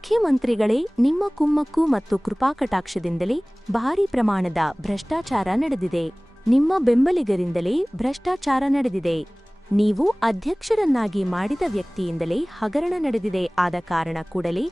ಮುಖ್ಯಮಂತ್ರಿಗಳೇ ನಿಮ್ಮ ಕುಮ್ಮಕ್ಕು ಮತ್ತು ಕೃಪಾಕಟಾಕ್ಷದಿಂದಲೇ ಭಾರೀ ಪ್ರಮಾಣದ ಭ್ರಷ್ಟಾಚಾರ ನಡೆದಿದೆ. ನಿಮ್ಮ ಬೆಂಬಲಿಗರಿಂದಲೇ ಭ್ರಷ್ಟಾಚಾರ ನಡೆದಿದೆ. ನೀವು ಅಧ್ಯಕ್ಷರನ್ನಾಗಿ ಮಾಡಿದ ವ್ಯಕ್ತಿಯಿಂದಲೇ ಹಗರಣ ನಡೆದಿದೆ. ಆದ ಕಾರಣ ಕೂಡಲೇ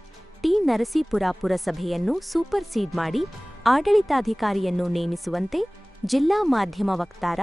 ಟಿ. ನರಸೀಪುರ ಪುರಸಭೆಯನ್ನು ಸೂಪರ್ ಸೀಡ್ ಮಾಡಿ ಆಡಳಿತಾಧಿಕಾರಿಯನ್ನು ನೇಮಿಸುವಂತೆ ಜಿಲ್ಲಾ ಮಾಧ್ಯಮ ವಕ್ತಾರ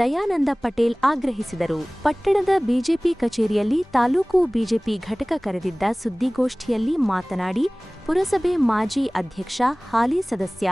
ದಯಾನಂದ ಪಟೇಲ್ ಆಗ್ರಹಿಸಿದರು. ಪಟ್ಟಣದ ಬಿಜೆಪಿ ಕಚೇರಿಯಲ್ಲಿ ತಾಲೂಕು ಬಿಜೆಪಿ ಘಟಕ ಕರೆದಿದ್ದ ಸುದ್ದಿಗೋಷ್ಠಿಯಲ್ಲಿ ಮಾತನಾಡಿ, ಪುರಸಭೆ ಮಾಜಿ ಅಧ್ಯಕ್ಷ, ಹಾಲಿ ಸದಸ್ಯ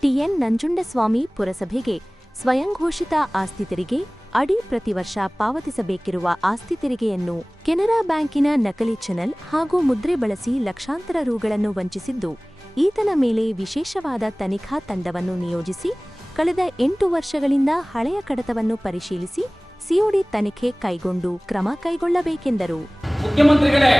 ಟಿಎನ್ ನಂಜುಂಡಸ್ವಾಮಿ ಪುರಸಭೆಗೆ ಸ್ವಯಂಘೋಷಿತ ಆಸ್ತಿ ತೆರಿಗೆ, ಅಡಿ ಪ್ರತಿ ವರ್ಷ ಪಾವತಿಸಬೇಕಿರುವ ಆಸ್ತಿ ತೆರಿಗೆಯನ್ನು ಕೆನರಾ ಬ್ಯಾಂಕಿನ ನಕಲಿ ಚಾನೆಲ್ ಹಾಗೂ ಮುದ್ರೆ ಬಳಸಿ ಲಕ್ಷಾಂತರ ರುಗಳನ್ನು ವಂಚಿಸಿದ್ದು, ಈತನ ಮೇಲೆ ವಿಶೇಷವಾದ ತನಿಖಾ ತಂಡವನ್ನು ನಿಯೋಜಿಸಿ ಕಳೆದ ಎಂಟು ವರ್ಷಗಳಿಂದ ಹಳೆಯ ಕಡತವನ್ನು ಪರಿಶೀಲಿಸಿ ಸಿಒಡಿ ತನಿಖೆ ಕೈಗೊಂಡು ಕ್ರಮ ಕೈಗೊಳ್ಳಬೇಕೆಂದರು. ಮುಖ್ಯಮಂತ್ರಿಗಳೇ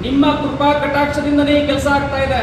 ನಿಮ್ಮ ಕೃಪಾ ಕಟಾಕ್ಷದಿಂದನೇ ಕೆಲಸ ಆಗ್ತಾ ಇದೆ.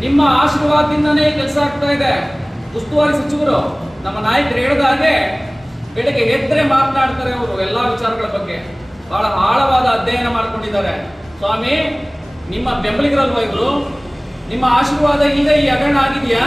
ನಿಮ್ಮ ಆಶೀರ್ವಾದದಿಂದನೇ ಕೆಲಸ ಆಗ್ತಾ ಇದೆ. ಉಸ್ತುವಾರಿ ಸಚಿವರು ನಮ್ಮ ನಾಯಕರು ಹೇಳಿದ ಹಾಗೆ ಬೆಳಗ್ಗೆ ಎದ್ರೆ ಮಾತನಾಡ್ತಾರೆ ಅವರು ಎಲ್ಲಾ ವಿಚಾರಗಳ ಬಗ್ಗೆ. ಬಹಳ ಆಳವಾದ ಅಧ್ಯಯನ ಮಾಡಿಕೊಂಡಿದ್ದಾರೆ. ಸ್ವಾಮಿ ನಿಮ್ಮ ಬೆಂಬಲಿಗರಲ್ವ ಇವರು? ನಿಮ್ಮ ಆಶೀರ್ವಾದ ಇಲ್ಲದೆ ಈ ಹಗರಣ ಆಗಿದೆಯಾ?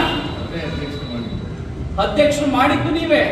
ಅಧ್ಯಕ್ಷರು ಮಾಡಿದ್ದು ನೀವೇ.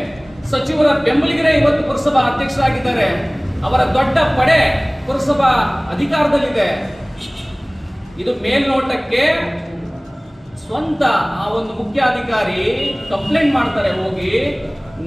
ಸಚಿವರ ಬೆಂಬಲಿಗರೇ ಇವತ್ತು ಪುರಸಭಾ ಅಧ್ಯಕ್ಷರಾಗಿದ್ದಾರೆ. ಅವರ ದೊಡ್ಡ ಪಡೆ ಪುರಸಭಾ ಅಧಿಕಾರದಲ್ಲಿದೆ. ಇದು ಮೇಲ್ನೋಟಕ್ಕೆ ಸ್ವಂತ ಆ ಒಂದು ಮುಖ್ಯಾಧಿಕಾರಿ ಕಂಪ್ಲೇಂಟ್ ಮಾಡ್ತಾರೆ ಹೋಗಿ,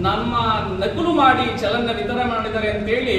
ನಮ್ಮ ನಕಲು ಮಾಡಿ ಚಲನ ವಿತರಣೆ ಮಾಡಿದ್ದಾರೆ ಅಂತೇಳಿ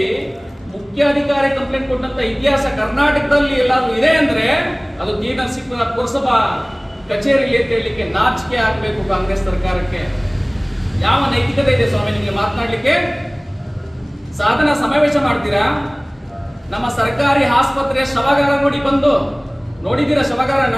ಮುಖ್ಯಾಧಿಕಾರಿ ಕಂಪ್ಲೇಂಟ್ ಕೊಟ್ಟಂತ ಇತಿಹಾಸ ಕರ್ನಾಟಕದಲ್ಲಿ ಎಲ್ಲಾದ್ರೂ ಇದೆ ಅಂದ್ರೆ ಅದು ದೀನ ಸಿಕ್ಕ ಪುರಸಭಾ ಕಚೇರಿಯಲ್ಲಿ ಅಂತ ಹೇಳಲಿಕ್ಕೆ ನಾಚಿಕೆ ಆಗಬೇಕು ಕಾಂಗ್ರೆಸ್ ಸರ್ಕಾರಕ್ಕೆ. ಯಾವ ನೈತಿಕತೆ ಇದೆ ಸ್ವಾಮಿ, ನಿಮಗೆ ಮಾತನಾಡಲಿಕ್ಕೆ? ಸಾಧನ ಸಮಾವೇಶ ಮಾಡ್ತೀರಾ? ನಮ್ಮ ಸರ್ಕಾರಿ ಆಸ್ಪತ್ರೆಯ ಶವಗಾರ ನೋಡಿ ಬಂದು. ನೋಡಿದ್ದೀರಾ ಶವಗಾರನ?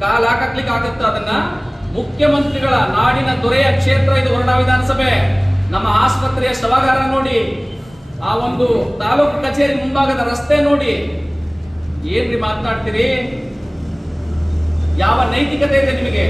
ಕಾಲ ಹಾಕಕ್ಲಿಕ್ಕೆ ಆಗುತ್ತೆ ಅದನ್ನ? ಮುಖ್ಯಮಂತ್ರಿಗಳ ನಾಡಿನ ದೊರೆಯ ಕ್ಷೇತ್ರ ಇದು ಹೊರಡ ವಿಧಾನಸಭೆ. ನಮ್ಮ ಆಸ್ಪತ್ರೆಯ ಶವಗಾರ ನೋಡಿ. ಆ ಒಂದು ತಾಲೂಕು ಕಚೇರಿ ಮುಂಭಾಗದ ರಸ್ತೆ ನೋಡಿ. ಏನ್ರಿ ಮಾತನಾಡ್ತೀರಿ? ಯಾವ ನೈತಿಕತೆ ಇದೆ ನಿಮಗೆ?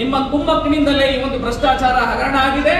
ನಿಮ್ಮ ಕುಮ್ಮಕ್ಕಿನಿಂದಲೇ ಈ ಒಂದು ಭ್ರಷ್ಟಾಚಾರ ಹಗರಣ ಆಗಿದೆ.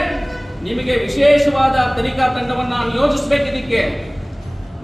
ನಿಮಗೆ ವಿಶೇಷವಾದ ತನಿಖಾ ತಂಡವನ್ನು ನಿಯೋಜಿಸಬೇಕು ಇದಕ್ಕೆ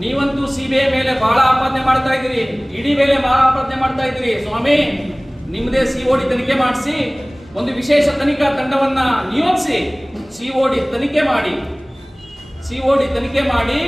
ನೀವಂತೂ ಸಿಬಿಐ ಮೇಲೆ ಬಹಳ ಆಪಾದನೆ ಮಾಡ್ತಾ ಇದ್ದೀರಿ, ಇಡಿ ಮೇಲೆ ಬಹಳ ಆಪಾದನೆ ಮಾಡ್ತಾ ಇದ್ದೀರಿ. ಸ್ವಾಮಿ, ನಿಮ್ಮದೇ ಸಿಒಡಿ ತನಿಖೆ ಮಾಡಿಸಿ, ಒಂದು ವಿಶೇಷ ತನಿಖಾ ತಂಡವನ್ನ ನಿಯೋಜಿಸಿ, ಸಿಒಡಿ ತನಿಖೆ ಮಾಡಿ. ಸಿಒಡಿ ತನಿಖೆ ಮಾಡಿ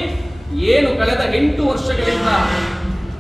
ಏನು ಕಳೆದ ಎಂಟು ವರ್ಷಗಳಿಂದ,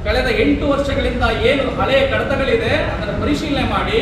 ಕಳೆದ ಎಂಟು ವರ್ಷಗಳಿಂದ ಏನು ಹಳೆಯ ಕಡತಗಳಿದೆ ಅದನ್ನು ಪರಿಶೀಲನೆ ಮಾಡಿ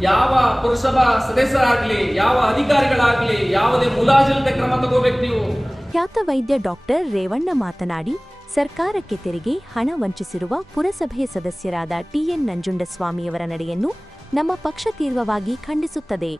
ಯಾವ ಪುರಸಭಾ ಸದಸ್ಯರಾಗ್ಲಿ, ಯಾವ ಅಧಿಕಾರಿಗಳಾಗ್ಲಿ, ಯಾವುದೇ ಮುಲಾಜಿಲ್ಲದೆ ಕ್ರಮ ತಗೋಬೇಕು ನೀವು? ಖ್ಯಾತ ವೈದ್ಯ ಡಾಕ್ಟರ್ ರೇವಣ್ಣ ಮಾತನಾಡಿ, ಸರ್ಕಾರಕ್ಕೆ ತೆರಿಗೆ ಹಣ ವಂಚಿಸಿರುವ ಪುರಸಭೆ ಸದಸ್ಯರಾದ ಟಿಎನ್ ನಂಜುಂಡಸ್ವಾಮಿಯವರ ನಡೆಯನ್ನು ನಮ್ಮ ಪಕ್ಷ ತೀವ್ರವಾಗಿ ಖಂಡಿಸುತ್ತದೆ.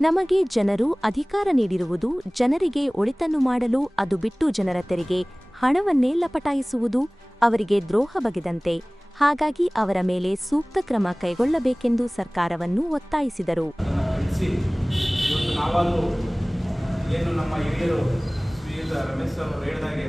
ನಮಗೆ ಜನರು ಅಧಿಕಾರ ನೀಡಿರುವುದು, ಜನರಿಗೆ ಒಳಿತನ್ನು ಮಾಡಲು ಅದು ಬಿಟ್ಟು ಜನರ ತೆರಿಗೆ ಹಣವನ್ನೇ ಲಪಟಾಯಿಸುವುದು ಅವರಿಗೆ ದ್ರೋಹ ಬಗೆದಂತೆ. ಹಾಗಾಗಿ ಅವರ ಮೇಲೆ ಸೂಕ್ತ ಕ್ರಮ ಕೈಗೊಳ್ಳಬೇಕೆಂದು ಸರ್ಕಾರವನ್ನು ಒತ್ತಾಯಿಸಿದರು. ಏನು ನಮ್ಮ ಹಿರಿಯರು ಶ್ರೀಯುತ ರಮೇಶ್ ಅವರು ಹೇಳಿದಾಗೆ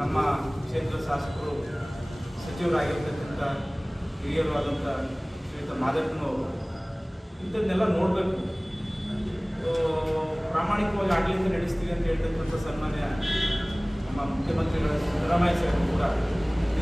ನಮ್ಮ ಕ್ಷೇತ್ರ ಶಾಸಕರು ಸಚಿವರಾಗಿರ್ತಕ್ಕಂಥ ಹಿರಿಯರು ಆದಂಥ ಶ್ರೀಯುತ ಮಾದಪ್ಪನವರು ಇಂಥದ್ದನ್ನೆಲ್ಲ ನೋಡಬೇಕು. ಪ್ರಾಮಾಣಿಕವಾಗಿ ಆಡಳಿತ ನಡೆಸ್ತೀವಿ ಅಂತ ಹೇಳ್ತಕ್ಕಂಥ ಸನ್ಮಾನ್ಯ ನಮ್ಮ ಮುಖ್ಯಮಂತ್ರಿಗಳ ಸಿದ್ದರಾಮಯ್ಯ ಸಾಹೇಬರು ಕೂಡ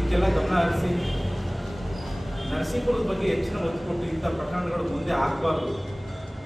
ಇದಕ್ಕೆಲ್ಲ ಗಮನ ಹರಿಸಿ. ನರಸೀಪುರದ ಬಗ್ಗೆ ಹೆಚ್ಚಿನ ಒತ್ತು ಕೊಟ್ಟು ಇಂಥ ಪ್ರಕರಣಗಳು ಮುಂದೆ ಆಗಬಾರ್ದು.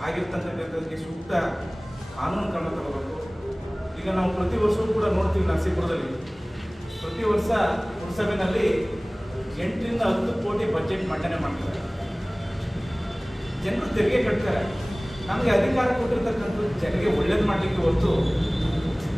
ಆಗಿರ್ತಕ್ಕಂಥದ್ದಕ್ಕೆ ಸೂಕ್ತ ಕಾನೂನು ಕ್ರಮ ತಗೋಬೇಕು. ಈಗ ನಾವು ಪ್ರತಿ ವರ್ಷವೂ ಕೂಡ ನೋಡ್ತೀವಿ ನರಸೀಪುರದಲ್ಲಿ ಪ್ರತಿ ವರ್ಷ ಪುರಸಭೆಯಲ್ಲಿ ಎಂಟರಿಂದ ಹತ್ತು ಕೋಟಿ ಬಜೆಟ್ ಮಂಡನೆ ಮಾಡ್ತಾರೆ. ಜನರು ತೆರಿಗೆ ಕಟ್ತಾರೆ. ನಮಗೆ ಅಧಿಕಾರ ಕೊಟ್ಟಿರ್ತಕ್ಕಂಥದ್ದು ಜನರಿಗೆ ಒಳ್ಳೇದು ಮಾಡಲಿಕ್ಕೆ ಹೊತ್ತು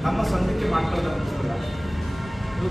ನಮ್ಮ ಸ್ವಂತಕ್ಕೆ ಇದು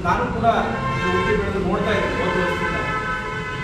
ನಾನು ಕೂಡ ಹುಟ್ಟಿ ಬೆಳೆದು ನೋಡ್ತಾ ಇದ್ದೀನಿ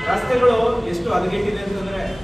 ರಸ್ತೆಗಳು ಎಷ್ಟು ಹದಗೆಟ್ಟಿದೆ ಅಂತಂದ್ರೆ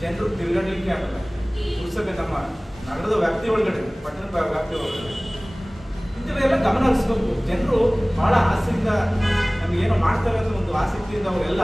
ಜನರು ತಿರುಗಾಡಲಿಕ್ಕೆ ಆಗಲ್ಲ. ಪುರಸಭೆ ನಮ್ಮ ನಗರದ ವ್ಯಾಪ್ತಿ ಒಳಗಡೆ, ಪಟ್ಟಣದ ವ್ಯಾ- ವ್ಯಾಪ್ತಿ ಒಳಗಡೆ. ಇಂಥವೆಲ್ಲ ಗಮನ ಹರಿಸ್ಬೇಕು. ಜನರು ಬಹಳ ಆಸೆಯಿಂದ ನಮ್ಗೆ ಏನೋ ಮಾಡ್ತಾರೆ ಅಂತ ಒಂದು ಆಸಕ್ತಿಯಿಂದ ಅವರೆಲ್ಲ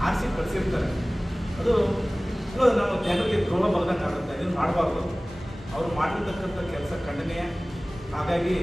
ಆರಿಸಿ ಕಳಿಸಿರ್ತಾರೆ. ಅದು ನಾವು ಜನರಿಗೆ ದ್ರೋಹ ಬಗ್ದಂಗೆ ಆಗುತ್ತೆ ಇದನ್ನು ಮಾಡಬಾರ್ದು. ಅವರು ಮಾಡಿರ್ತಕ್ಕಂಥ ಕೆಲಸ ಖಂಡನೆಯ. ಹಾಗಾಗಿ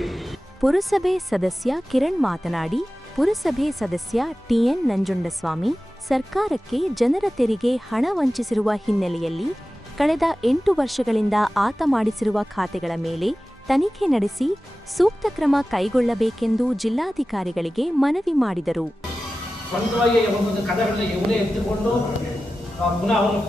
ಪುರಸಭೆ ಸದಸ್ಯ ಕಿರಣ್ ಮಾತನಾಡಿ, ಪುರಸಭೆ ಸದಸ್ಯ ಟಿಎನ್ ನಂಜುಂಡಸ್ವಾಮಿ ಸರ್ಕಾರಕ್ಕೆ ಜನರ ತೆರಿಗೆ ಹಣ ವಂಚಿಸಿರುವ ಹಿನ್ನೆಲೆಯಲ್ಲಿ ಕಳೆದ ಎಂಟು ವರ್ಷಗಳಿಂದ ಆತ ಮಾಡಿಸಿರುವ ಖಾತೆಗಳ ಮೇಲೆ ತನಿಖೆ ನಡೆಸಿ ಸೂಕ್ತ ಕ್ರಮ ಕೈಗೊಳ್ಳಬೇಕೆಂದು ಜಿಲ್ಲಾಧಿಕಾರಿಗಳಿಗೆ ಮನವಿ ಮಾಡಿದರು.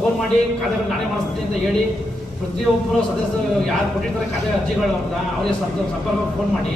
ಫೋನ್ ಮಾಡಿ ಅಂತ ಹೇಳಿ ಪ್ರತಿಯೊಬ್ಬರು ಸದಸ್ಯರು ಯಾರು ಕೊಟ್ಟಿರ್ತಾರೆ ಖಾತೆ ಅರ್ಜಿಗಳು ಅಂತ ಅವರಿಗೆ ಸಂಪರ್ಕ ಫೋನ್ ಮಾಡಿ,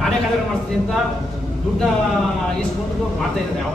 ನಾನೇ ಕಥೆಗಳು ಮಾಡ್ತೀನಿ ಅಂತ ದುಡ್ಡ ಇಸ್ಕೊಂಡು ಮಾಡ್ತಾ ಇದ್ದಾರೆ ಯಾವ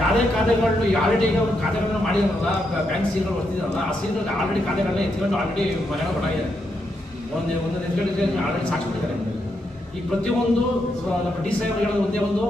ಯಾವುದೇ ಖಾತೆಗಳು ಆಲ್ರೆಡಿ ಈಗ ಒಂದು ಖಾತೆಗಳನ್ನ ಮಾಡಿದಾರಲ್ಲ ಬ್ಯಾಂಕ್ ಸೀಲ್ಗಳು ಬರ್ತಿದ್ರಲ್ಲ, ಆ ಸೀಲ್ ಆಲ್ರೆಡಿ ಖಾತೆಗಳನ್ನ ಎತ್ಕೊಂಡು ಆಲ್ರೆಡಿ ಮನೆಗಳು ಕೊಡಾಗಿದ್ದಾರೆ ಒಂದು ಒಂದು ನೆಲೆಗಳಿಗೆ ಆಲ್ರೆಡಿ ಸಾಕ್ಷಿಬಿಟ್ಟಿದ್ದಾರೆ ಈ ಪ್ರತಿಯೊಂದು ನಮ್ಮ ಡಿ ಸಿ ಹೇಳೋದು ಒಂದೇ ಒಂದು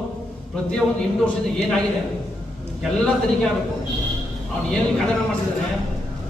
ಪ್ರತಿಯೊಂದು ಎಂಟು ವರ್ಷದಿಂದ ಏನಾಗಿದೆ? ಎಲ್ಲ ತನಿಖೆ ಆಗಬೇಕು. ಅವ್ನು ಏನು ಖಾತೆಗಳು ಮಾಡಿಸಿದ್ದಾನೆ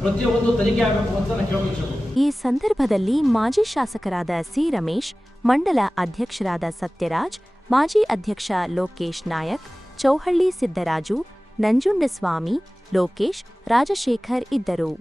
ಪ್ರತಿಯೊಂದು ತನಿಖೆ ಆಗಬೇಕು ಅಂತ ನಾನು ಕೇಳಬೇಕು ಈ ಸಂದರ್ಭದಲ್ಲಿ ಮಾಜಿ ಶಾಸಕರಾದ ಸಿ ರಮೇಶ್, ಮಂಡಲ ಅಧ್ಯಕ್ಷರಾದ ಸತ್ಯರಾಜ್, ಮಾಜಿ ಅಧ್ಯಕ್ಷ ಲೋಕೇಶ್ ನಾಯಕ್, ಚೌಹಳ್ಳಿ ಸಿದ್ದರಾಜು, ನಂಜುಂಡಸ್ವಾಮಿ, ಲೋಕೇಶ್, ರಾಜಶೇಖರ್ ಇದ್ದರು.